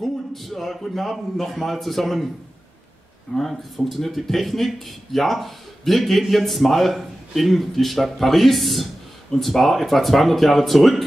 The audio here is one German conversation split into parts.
Gut, äh, guten Abend nochmal zusammen. Ja, funktioniert die Technik? Ja, wir gehen jetzt mal in die Stadt Paris und zwar etwa 200 Jahre zurück,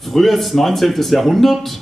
frühes 19. Jahrhundert.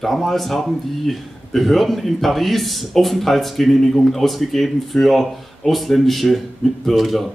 Damals haben die Behörden in Paris Aufenthaltsgenehmigungen ausgegeben für ausländische Mitbürger.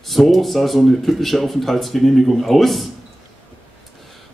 So sah so eine typische Aufenthaltsgenehmigung aus.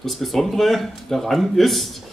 Das Besondere daran ist,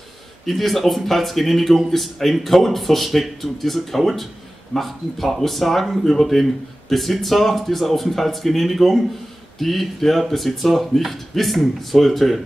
in dieser Aufenthaltsgenehmigung ist ein Code versteckt und dieser Code macht ein paar Aussagen über den Besitzer dieser Aufenthaltsgenehmigung, die der Besitzer nicht wissen sollte.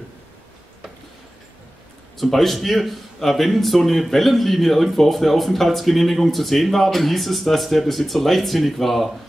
Zum Beispiel, äh, wenn so eine Wellenlinie irgendwo auf der Aufenthaltsgenehmigung zu sehen war, dann hieß es, dass der Besitzer leichtsinnig war.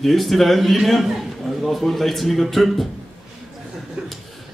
Hier ist die Wellenlinie, also war wohl ein leichtsinniger Typ.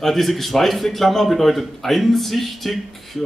Äh, diese geschweifte Klammer bedeutet einsichtig. Ich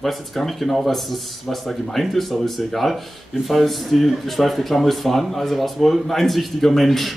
weiß jetzt gar nicht genau, was, das, was da gemeint ist, aber ist egal. Jedenfalls, die geschweifte Klammer ist vorhanden, also war es wohl ein einsichtiger Mensch.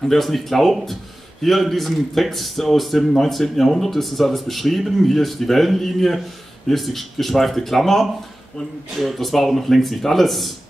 Und wer es nicht glaubt, hier in diesem Text aus dem 19. Jahrhundert ist das alles beschrieben. Hier ist die Wellenlinie, hier ist die geschweifte Klammer. Und äh, das war aber noch längst nicht alles.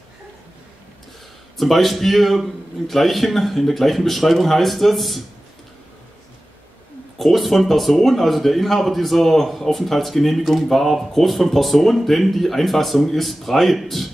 Zum Beispiel im gleichen, in der gleichen Beschreibung heißt es, Groß von Person, also der Inhaber dieser Aufenthaltsgenehmigung war groß von Person, denn die Einfassung ist breit.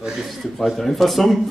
Das ist die breite Einfassung.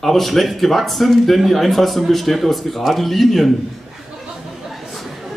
Aber schlecht gewachsen, denn die Einfassung besteht aus geraden Linien.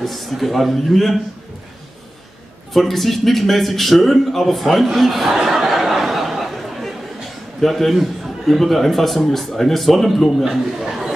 Das ist die gerade Linie. Von Gesicht mittelmäßig schön, aber freundlich. Ja, denn über der Einfassung ist eine Sonnenblume angebracht.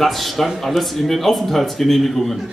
Das stand alles in den Aufenthaltsgenehmigungen.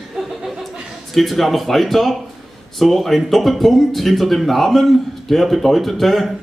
Es geht sogar noch weiter. So ein Doppelpunkt hinter dem Namen, der bedeutete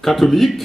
Katholik.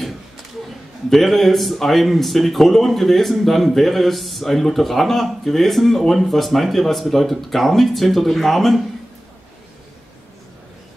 Wäre es ein Semikolon gewesen, dann wäre es ein Lutheraner gewesen. Und was meint ihr, was bedeutet gar nichts hinter dem Namen?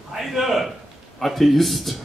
Eine. Atheist.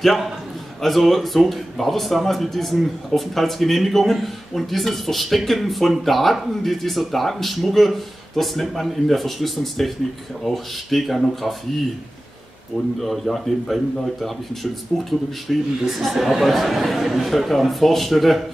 Ja, also so war das damals mit diesen Aufenthaltsgenehmigungen. Und dieses Verstecken von Daten, dieser Datenschmuggel, das nennt man in der Verschlüsselungstechnik auch Steganographie. Und äh, ja, nebenbei, da habe ich ein schönes Buch drüber geschrieben, das ist die Arbeit, die ich heute Abend vorstelle.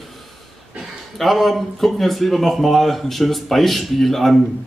Aber gucken wir uns lieber nochmal ein schönes Beispiel an.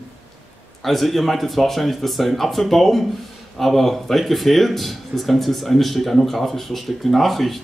Also ihr meint jetzt wahrscheinlich, das sei ein Apfelbaum aber weit gefehlt. Das Ganze ist eine steganografisch versteckte Nachricht.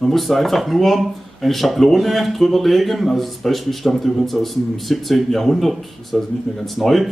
Man muss da einfach nur eine Schablone drüber legen. Also das Beispiel stammt übrigens aus dem 17. Jahrhundert, ist also nicht mehr ganz neu.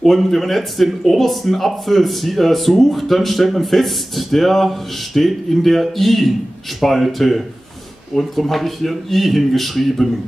Und wenn man jetzt den obersten Apfel äh, sucht, dann stellt man fest, der steht in der I-Spalte. Und darum habe ich hier ein I hingeschrieben.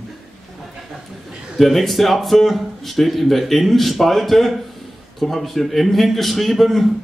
Der nächste Apfel steht in der N-Spalte Darum habe ich hier ein N hingeschrieben.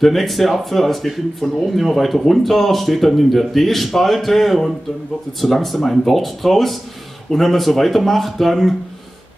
Der nächste Apfel, also es geht von oben immer weiter runter, steht dann in der D-Spalte und dann wird jetzt so langsam ein Wort draus. Und wenn man so weitermacht, dann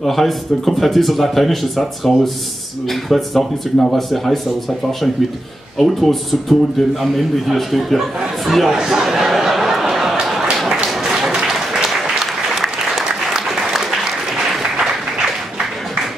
äh, heißt, dann kommt halt dieser lateinische Satz raus. Ich weiß jetzt auch nicht so genau, was der heißt, aber es hat wahrscheinlich mit Autos zu tun, denn am Ende hier steht ja Fiat.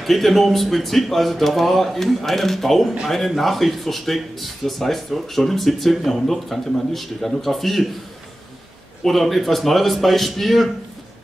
Geht ja nur ums Prinzip, also da war in einem Baum eine Nachricht versteckt. Das heißt, schon im 17. Jahrhundert kannte man die Steganographie. Oder ein etwas neueres Beispiel,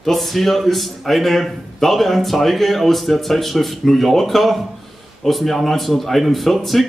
das hier ist eine Werbeanzeige aus der Zeitschrift New Yorker aus dem Jahr 1941.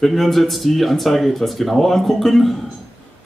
Wenn wir uns jetzt die Anzeige etwas genauer angucken,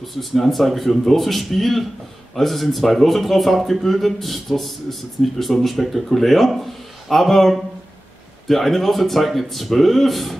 das ist eine Anzeige für ein Würfelspiel. Also sind zwei Würfel drauf abgebildet, das ist jetzt nicht besonders spektakulär. Aber der eine Würfel zeigt eine 12,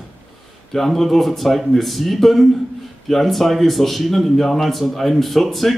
der andere Würfel zeigt eine 7. Die Anzeige ist erschienen im Jahr 1941.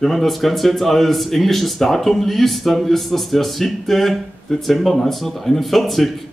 Wenn man das Ganze jetzt als englisches Datum liest, dann ist das der 7. Dezember 1941.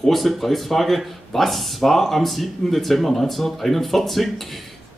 Große Preisfrage. Was war am 7. Dezember 1941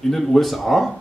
in den USA?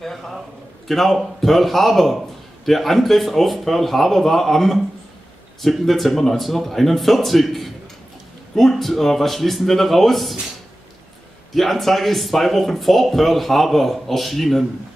Pearl Harbor. Genau, Pearl Harbor. Der Angriff auf Pearl Harbor war am 7. Dezember 1941. Gut, äh, was schließen wir daraus? Die Anzeige ist zwei Wochen vor Pearl Harbor erschienen.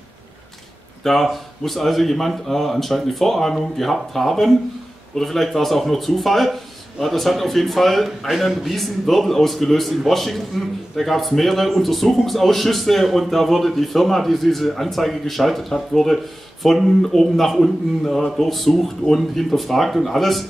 Da muss also jemand äh, anscheinend eine Vorahnung gehabt haben, oder vielleicht war es auch nur Zufall. Äh, das hat auf jeden Fall einen riesen Wirbel ausgelöst in Washington. Da gab es mehrere Untersuchungsausschüsse und da wurde die Firma, die diese Anzeige geschaltet hat, wurde von oben nach unten äh, durchsucht und hinterfragt und alles.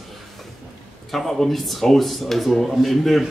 Kam aber nichts raus. Also am Ende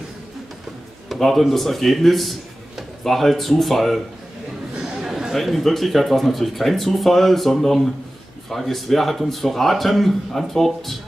war dann das Ergebnis, war halt Zufall. In Wirklichkeit war es natürlich kein Zufall, sondern die Frage ist, wer hat uns verraten? Antwort,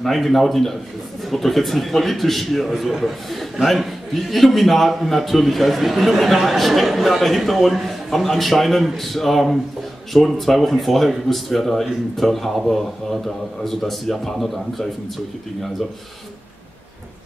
Nein, genau, die, das wird doch jetzt nicht politisch hier. Also, nein, die Illuminaten natürlich. Also die Illuminaten stecken da dahinter und haben anscheinend ähm, schon zwei Wochen vorher gewusst, wer da in Pearl Harbor, äh, da, also dass die Japaner da angreifen und solche Dinge. Also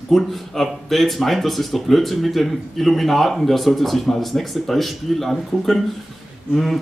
Gut, äh, wer jetzt meint, das ist doch Blödsinn mit den Illuminaten, der sollte sich mal das nächste Beispiel angucken. Hm.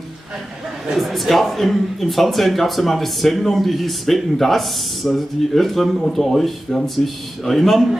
Es, gab im, im Fernsehen gab es ja mal eine Sendung, die hieß Wetten das. Also die Älteren unter euch werden sich erinnern.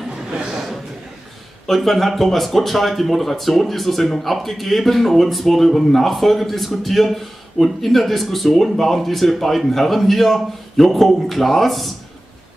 Irgendwann hat Thomas Gottschalk die Moderation dieser Sendung abgegeben und es wurde über den Nachfolger diskutiert. Und in der Diskussion waren diese beiden Herren hier, Joko und Klaas.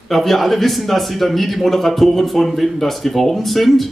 Wir alle wissen, dass sie dann nie die Moderatoren von Wetten das geworden sind.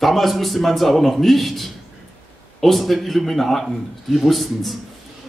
Damals wusste man es aber noch nicht. Außer den Illuminaten, die wussten es.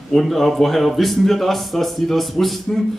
Und äh, woher wissen wir das, dass die das wussten?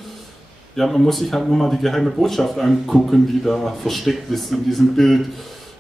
Ja, man muss sich halt nur mal die geheime Botschaft angucken, die da versteckt ist in diesem Bild.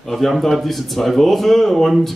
Äh, wir haben da diese zwei Würfel und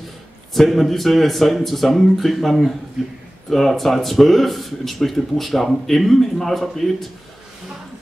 zählt man diese Seiten zusammen, kriegt man die äh, Zahl 12, entspricht dem Buchstaben M im Alphabet.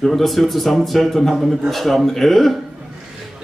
Wenn man das hier zusammenzählt, dann hat man den Buchstaben L.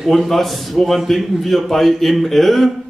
Und was, woran denken wir bei ML?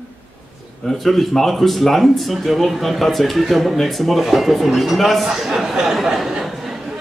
Natürlich Markus Lanz und der wurde dann tatsächlich der nächste Moderator von das.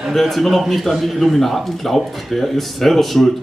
Und wer jetzt immer noch nicht an die Illuminaten glaubt, der ist selber schuld.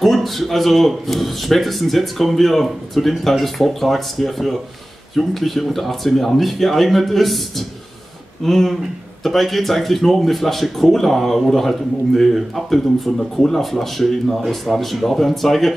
Gut, also spätestens jetzt kommen wir zu dem Teil des Vortrags, der für Jugendliche unter 18 Jahren nicht geeignet ist. Hm, dabei geht es eigentlich nur um eine Flasche Cola oder halt um, um eine Abbildung von einer Cola-Flasche in einer australischen Werbeanzeige.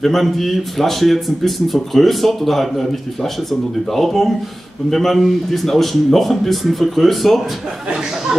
Wenn man die Flasche jetzt ein bisschen vergrößert, oder halt äh, nicht die Flasche, sondern die Werbung, und wenn man diesen Ausschnitt noch ein bisschen vergrößert,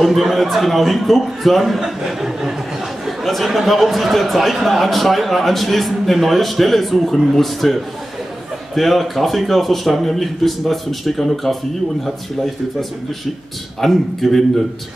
und wenn man jetzt genau hinguckt, dann da sieht man, warum sich der Zeichner äh, anschließend eine neue Stelle suchen musste. Der Grafiker verstand nämlich ein bisschen was von Steganographie und hat es vielleicht etwas ungeschickt angewendet.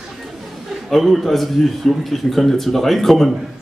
Aber gut, also die Jugendlichen können jetzt wieder reinkommen.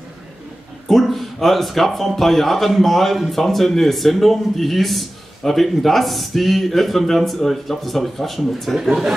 Gut, äh, es gab vor ein paar Jahren mal im Fernsehen eine Sendung, die hieß äh, Wetten das. Die Älteren werden es, äh, ich glaube, das habe ich gerade schon erzählt. Oder?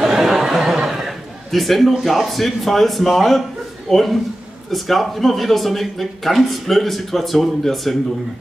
Die Sendung gab es jedenfalls mal und es gab immer wieder so eine, eine ganz blöde Situation in der Sendung.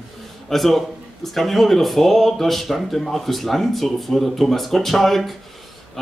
Also, es kam immer wieder vor, da stand der Markus Lanz oder vorher der Thomas Gottschalk,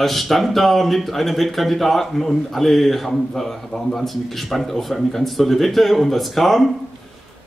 stand da mit einem Wettkandidaten und alle haben, waren wahnsinnig gespannt auf eine ganz tolle Wette. Und was kam?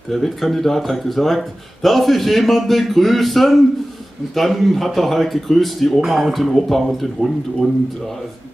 Der Wettkandidat hat gesagt, darf ich jemanden grüßen? Und dann hat er halt gegrüßt die Oma und den Opa und den Hund und äh,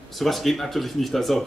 sowas geht natürlich nicht. Also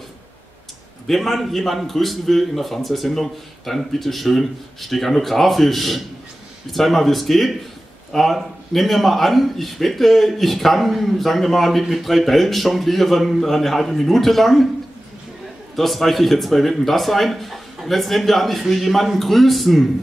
wenn man jemanden grüßen will in einer Fernsehsendung, dann bitte schön steganografisch. Ich zeige mal, wie es geht. Äh, nehmen wir mal an, ich wette, ich kann, sagen wir mal, mit, mit drei Bällen jonglieren äh, eine halbe Minute lang. Das reiche ich jetzt bei Wetten das ein. Und jetzt nehmen wir an, ich will jemanden grüßen.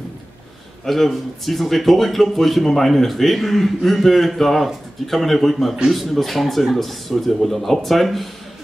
Also diesen Rhetorikclub, wo ich immer meine Reden übe, da, die kann man ja ruhig mal grüßen in das Fernsehen, das sollte ja wohl erlaubt sein.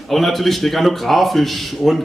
Aber natürlich steganografisch und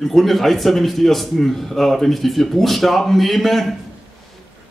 im Grunde reicht es ja, wenn ich die ersten, äh, wenn ich die vier Buchstaben nehme.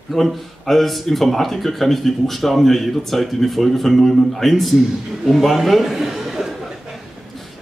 Und als Informatiker kann ich die Buchstaben ja jederzeit in eine Folge von Nullen und Einsen umwandeln.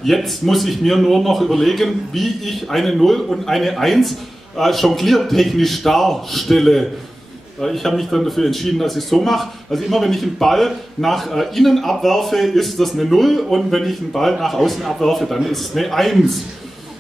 Jetzt muss ich mir nur noch überlegen, wie ich eine 0 und eine 1 äh, jongliertechnisch darstelle. Äh, ich habe mich dann dafür entschieden, dass ich es so mache. Also immer wenn ich einen Ball nach äh, innen abwerfe, ist das eine 0 und wenn ich einen Ball nach außen abwerfe, dann ist es eine 1.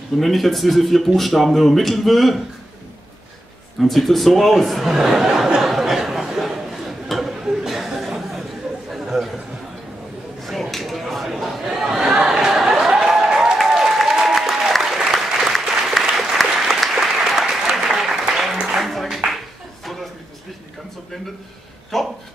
Und wenn ich jetzt diese vier Buchstaben übermitteln will, dann sieht das so aus.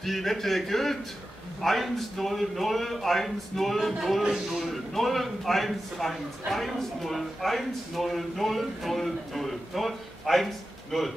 Die Wette gilt. 1, 0, 0, 1, 0, 0, 0, 0, 1, 1, 1, 0, 1, 0, 0, 0, 0, 0, 1, 0.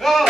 Ja!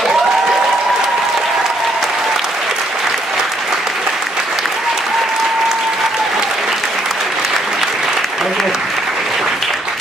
Also,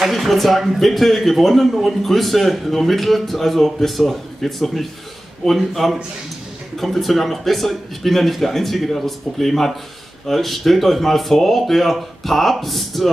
also ich würde sagen, Wette gewonnen und Grüße übermittelt, also besser geht's doch nicht. Und ähm, kommt jetzt sogar noch besser, ich bin ja nicht der Einzige, der das Problem hat. Äh, stellt euch mal vor, der Papst äh,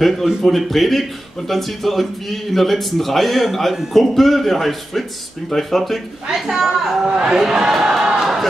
hält irgendwo eine Predigt und dann sieht er irgendwie in der letzten Reihe einen alten Kumpel, der heißt Fritz, bin gleich fertig. Weiter!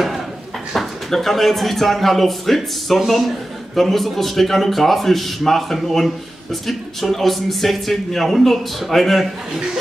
Und, da kann er jetzt nicht sagen, hallo Fritz, sondern da muss er das steganografisch machen und es gibt schon aus dem 16. Jahrhundert eine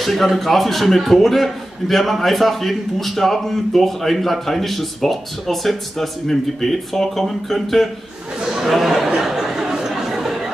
steganografische Methode, in der man einfach jeden Buchstaben durch ein lateinisches Wort ersetzt, das in einem Gebet vorkommen könnte. Äh,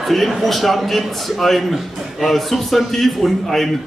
für jeden Buchstaben gibt es ein äh, Substantiv und ein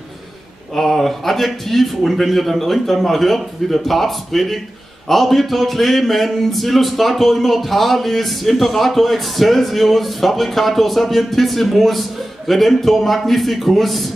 äh, Adjektiv und wenn ihr dann irgendwann mal hört, wie der Papst predigt, Arbiter Clemens, Illustrator Immortalis, Imperator Excelsius, Fabricator Sapientissimus, Redemptor Magnificus.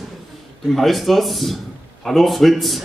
Dann heißt das, hallo Fritz.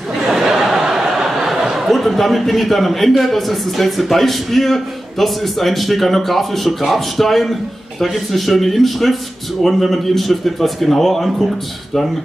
Gut, und damit bin ich dann am Ende. Das ist das letzte Beispiel. Das ist ein steganografischer Grabstein. Da gibt es eine schöne Inschrift und wenn man die Inschrift etwas genauer anguckt, dann...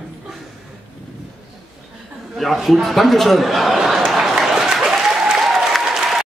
Ja, gut, Dankeschön.